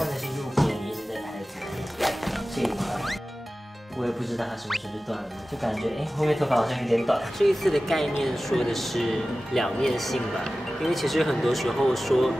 换的是右边，一直在拍子这一块。我也不知道它什么时候就断了，就感觉哎，后面头发好像有点短。这一次的概念说的是两面性吧，因为其实很多时候说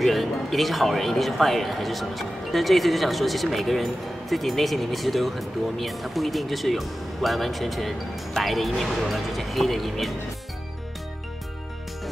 人一定是好人，一定是坏人，还是什么什么。但这一次就想说，其实每个人自己内心里面其实都有很多面，他不一定就是有完完全全白的一面，或者完完全全黑的一面。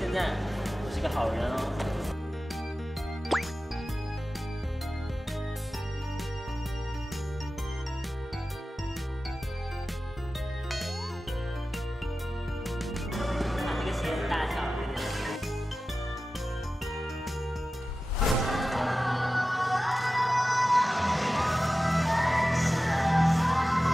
现在我是个好人哦。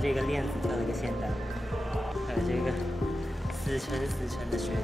这个链子跳了个现代，还有这个死沉死沉的靴子。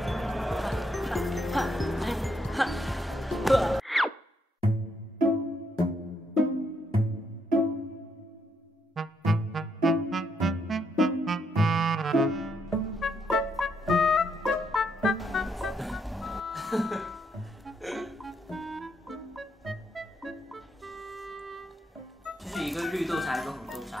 是一个绿豆沙，一个红豆沙，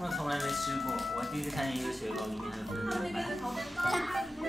我从来没吃过，我第一次看见一个雪糕里面还分两半。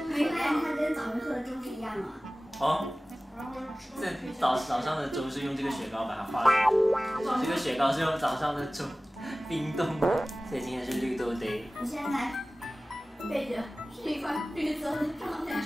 没看它跟早上喝的粥是一样吗？哦，这早早上的粥是用这个雪糕把它化的，这个雪糕是用早上的粥冰冻的，所以今天是绿豆 day。你现在背着是一块绿色的状态。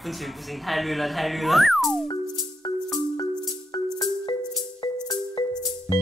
不行不行，太绿了太绿了。热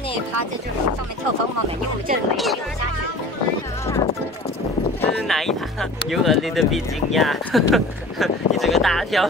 内趴在这个上面跳疯了没？因为我这里没有下去。这是哪一趴？有 a little bit 惊讶，一整个大跳。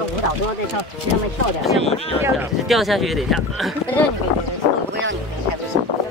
舞蹈都要在上上面跳的，是一定要跳，是掉下去也得跳。反正你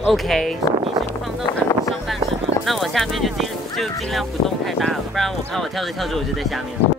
OK，你是放到哪上半身吗？那我下面就尽就尽量不动太大了，不然我怕我跳着跳着我就在下面了。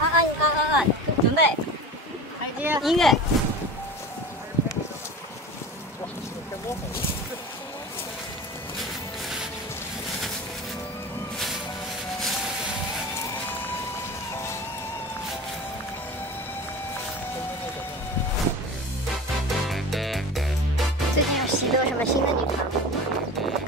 按按按按按，准备，开机，音乐。新的女团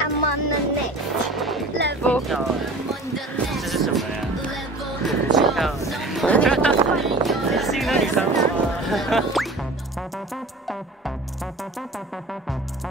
，I'm on the next level。这是什么呀？跳，新的女生。吗？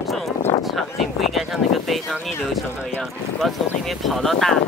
这种场景不应该像那个悲伤逆流成河一样，我要从那边跑到大海。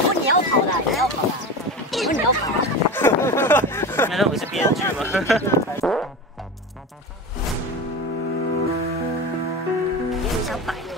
不，你要跑的，你要跑的，不是你要跑。难道我是编剧吗？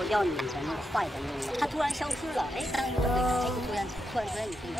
要你的那个坏的那个，它突然消失了，哎，当一个对这个，突然突然出现你可以突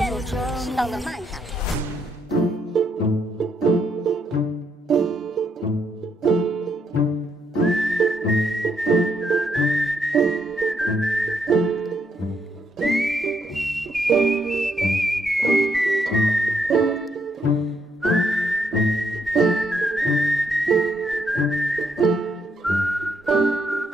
然你就适当的慢下来。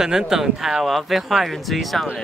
可能等他？我要被坏人追上了。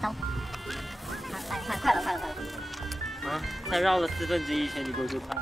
走，快快快了，快了，快了。啊！才绕了四分之一圈，你给我就快。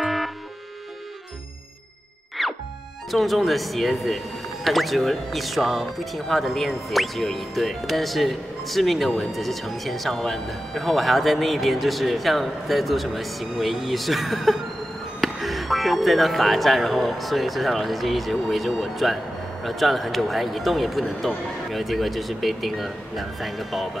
重重的鞋子，它就只有一双；不听话的链子也只有一对。但是致命的蚊子是成千上万的。然后我还要在那一边，就是像在做什么行为艺术，就在那罚站。然后摄影摄像老师就一直围着我转，然后转了很久，我还一动也不能动。然后结果就是被叮了两三个包吧。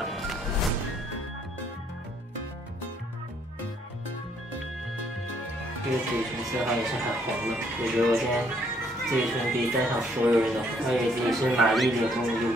这个嘴唇色号也是很红了，我觉得我现在嘴唇可以带上所有人的，我以为自己是玛丽莲梦露。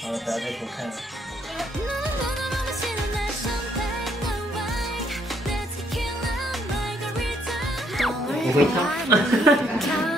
好了，不要再偷看了。不会跳。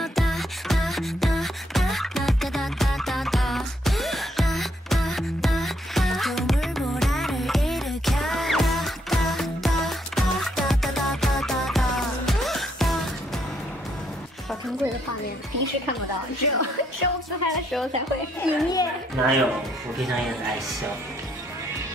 小珍贵的画面，平时看不到，只有只有自拍的时候才会一面。哪有？我平常也很爱笑，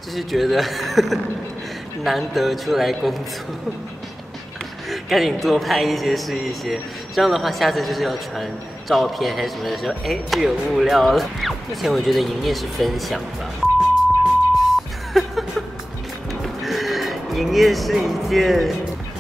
就是觉得 难得出来工作，赶紧多拍一些是一些。这样的话，下次就是要传照片还是什么的时候，哎，就有物料了。目前我觉得营业是分享吧，营业是一件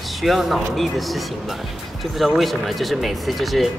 需要脑力的事情吧。就不知道为什么，就是每次就是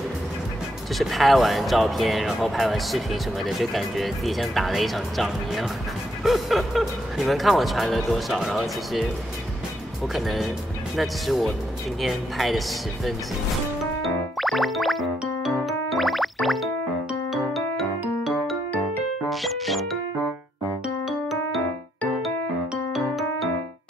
就是拍完照片，然后拍完视频什么的，就感觉自己像打了一场仗一样。你们看我传了多少？然后其实我可能那只是我今天拍的十分之一。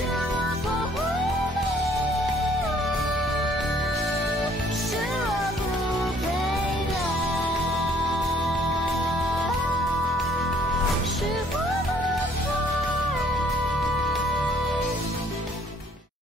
down.